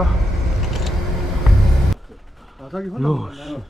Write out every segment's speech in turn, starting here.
갈까? 바닥이 헐렁 씨.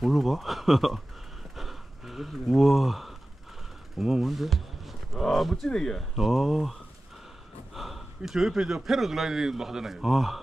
뭘로 가? 우와. 어마어마한데? 아 멋지네 이게 어, 이저 옆에 저 패러글라이딩도 하잖아요 아.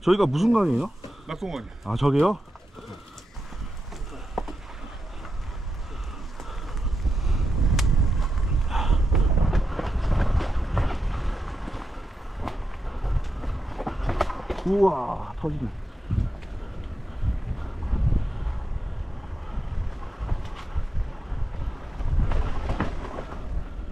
저희가 무슨 강이에요? 낙동강이 아, 저게요? 우와, 터지네.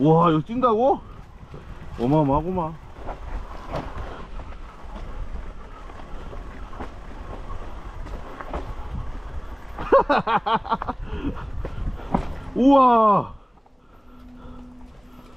와, 이거 뛴다고? 어마어마하구만. 우와,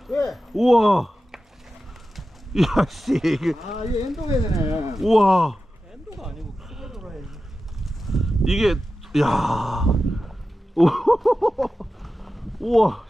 왜? 우와. 야, 씨. 이게, 아 이게 엔도가 되네 우와. 엔도가 아니고 크게 돌아야지 이게, 야. 오, 우와.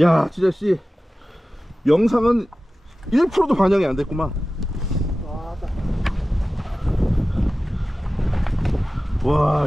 야, 진짜 씨. 영상은 1%도 반영이 안 됐구만. 와따 와,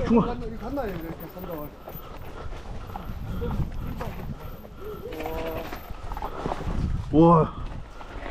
산다고 와,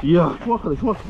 이야, 흉악하다, 흉악해.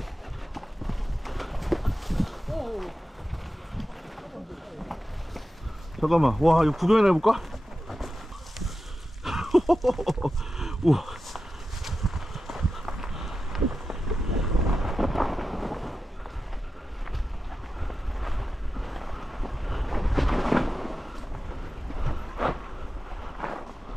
잠깐만, 와, 이거 구경이나 해볼까? 우와.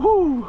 우후.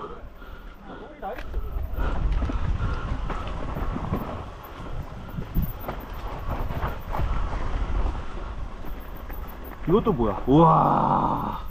이것도 뭐야? 우와.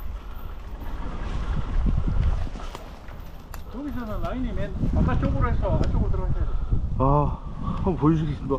여기서는 라인이 맨 바깥쪽으로 해서 안쪽으로 들어가셔야 돼 아, 한번 보여주겠습니다.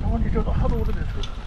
저건 이저도 하도 오래됐어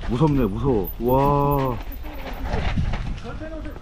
무섭네, 무서워. 와. 천천히 오세요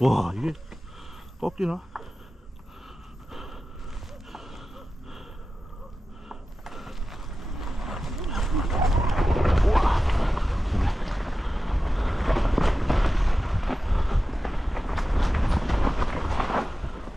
와, 이게 꺾이나?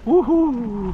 우후.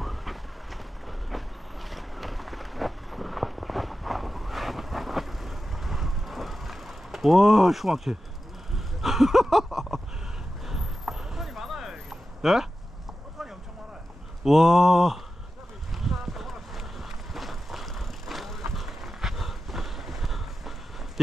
와, 흉악해. 예? 폭탄이 엄청 많아요 와.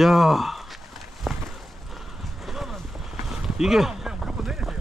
야. 이게, 예? 그냥 무조건 내리세요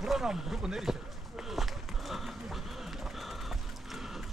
불안하면 무조건 내리세요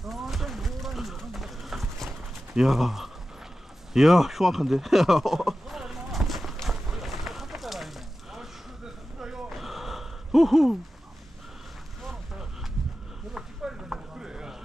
천천히 노란이로 야. 야, 흉악한데. 우후.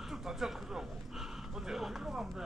좀 닿지 않더라고 일로. 가면 돼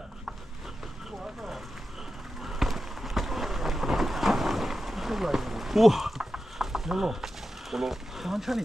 이거 와서 우와. 뭘로? 별로 천천히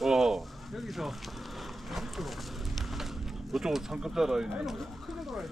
어. 여기서 저쪽은 상급자 라인 아니 크게 돌아야 돼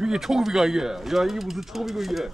이게 초급이가 이게. 야 이게 무슨 초급이고 이게.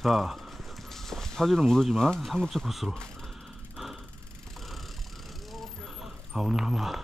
자, 사진은 못 오지만 상급자 코스로. 아, 오늘 한번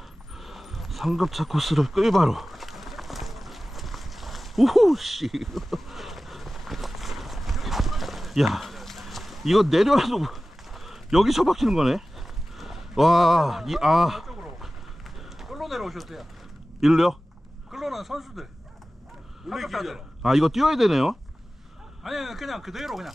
상급자 코스를 끌바로. 우후, 씨. 야, 이거 내려와도 여기서 박히는 거네. 와, 이, 아, 이쪽으로 끌로 내려오셔도 돼요 일로요? 끌로는 선수들 원래. 아, 이거 뛰어야 되네요. 아니 아니, 그냥 그대로 그냥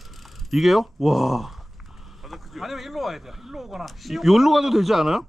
이게요? 와, 아니면 일로 와야 돼요 일로 오거나 시용 여기로 가도 되지 않아요?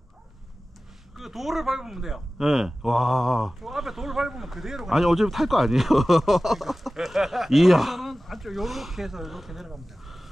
그그 돌을 밟으면 돼요. 예. 와. 저 앞에 돌을 밟으면 그대로. 아니 어차피 탈 거 아니에요. 이야. 여기서는 안쪽 요렇게 해서 요렇게 돼요.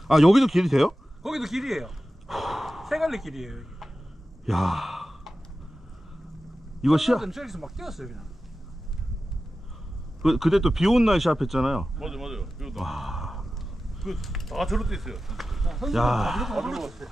아 여기도 길이 돼요? 거기도 길이에요. 세 갈래 길이에요. 여기. 야. 이거 시합 저기서 막 뛰었어요 그냥. 그 그때 또비온날 시합했잖아요. 맞아 맞아요. 와. 그다 저렇돼 있어요. 선수들 야. 다 무조건 올라갔어요.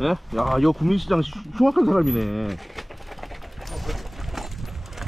예? 야 이거 국민시장 시- 흉악한 사람이네.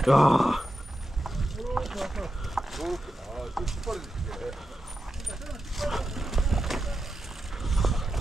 야.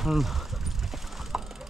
한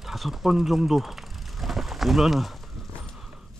다섯 번 정도 오면은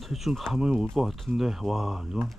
대충 감이 올 것 같은데 와 이건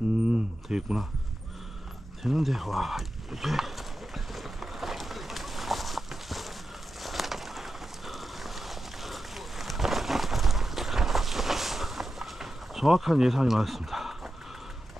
음 되겠구나 되는데 와 이게 정확한 예상이 맞았습니다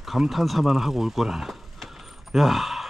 감탄사만 하고 올 거라는 야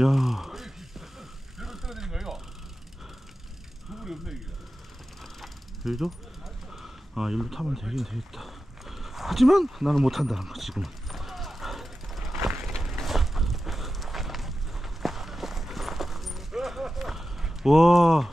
야, 이렇게 떨어지는 거예요. 누구리 없네 이게. 여기도? 아, 일로 타면 되긴 되겠다. 하지만 나는 못 탄다는 거, 지금은. 와.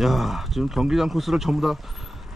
야, 지금 경기장 코스를 전부 다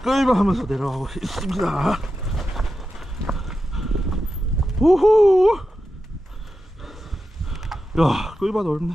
끌고 하면서 내려가고 있습니다. 우후! 야, 끌봐도 어렵네.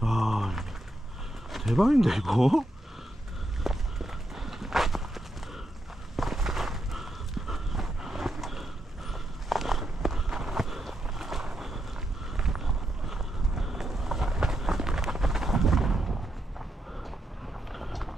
아, 대박인데, 이거?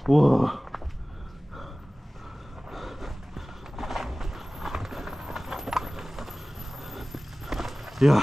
와. 야.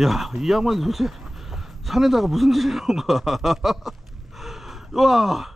야, 이 양반이 도대체 산에다가 무슨 짓을 한 거야? 와.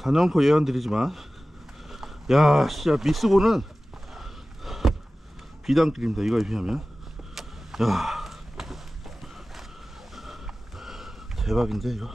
단연코 예언드리지만, 야, 진짜 미스고는 비단길입니다. 이거에 비하면. 야. 대박인데, 이거.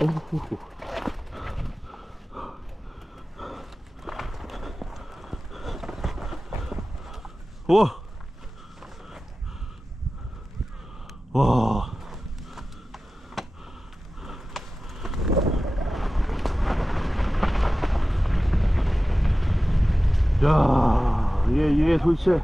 오호호. 우와. 와. 야, 이게, 이게 도대체, 에?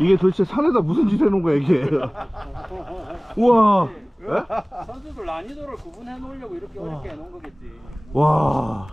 이게 도대체 산에다 무슨 짓 해놓은 거야, 이게. 우와. 에? 선수들 난이도를 구분해 놓으려고 이렇게 어렵게 해놓은 거겠지. 와.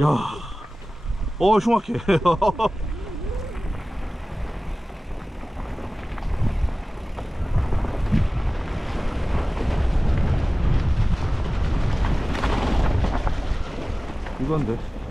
야. 어, 흉악해. 이건데.